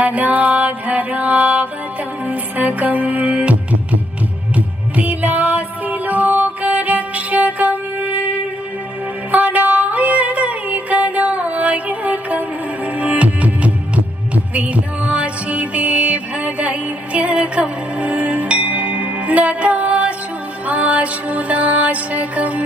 नाधरावतंसकम् विलासि लोकरक्षकम् अनायनैकनायकम् विनाशिदेभदैत्यकम् न ताशु आशुनाशकम्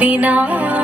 विनायकम्।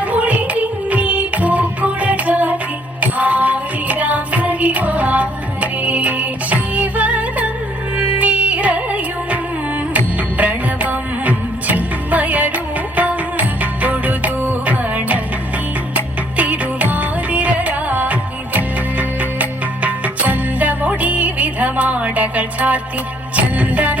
കോടകൾ ചാർത്തി ചന്ദന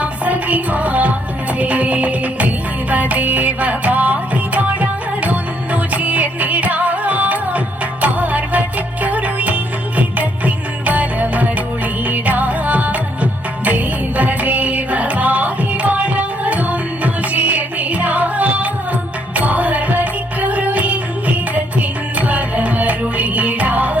அருள்கிறார்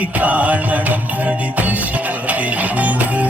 ആയി കാണണം നടി വിശ്വതയോട്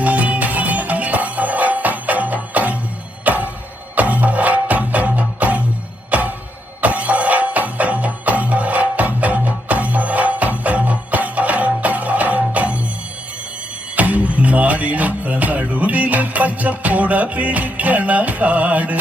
നാടിനൊത്ത നടുവിൽ പച്ചപ്പുട പിരിക്കണ കാട്.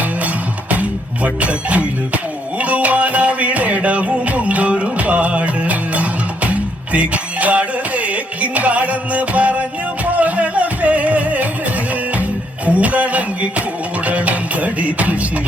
വട്ടത്തിൽ കൂടുവാൻ അവിടെടവുമുണ്ടൊരുപാട് തെക്കിങ്കാട് പറഞ്ഞു പോരണ പേര്. കൂടണമെങ്കിൽ കൂടണം കടി കൃഷി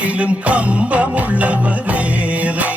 കമ്പത്തൊക്കിലും കമ്പമുള്ളവരേറെ.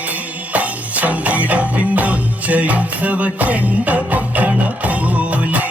സംഗീതത്തിന്റെ ഒച്ചയുത്സവ ചെണ്ട കൊട്ടണ പോലെ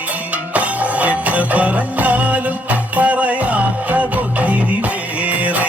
എത്ര പറഞ്ഞാലും പറയാത്ത കൊത്തിരി വേറെ.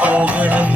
പോകണം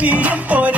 തീരും പോരെ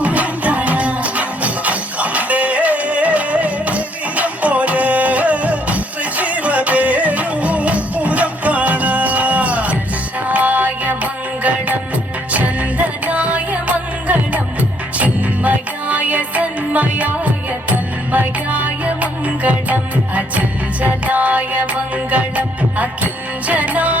அம்பயாய மங்களம் அச்சஞ்சனாய மங்களம் அகிஞ்சனாய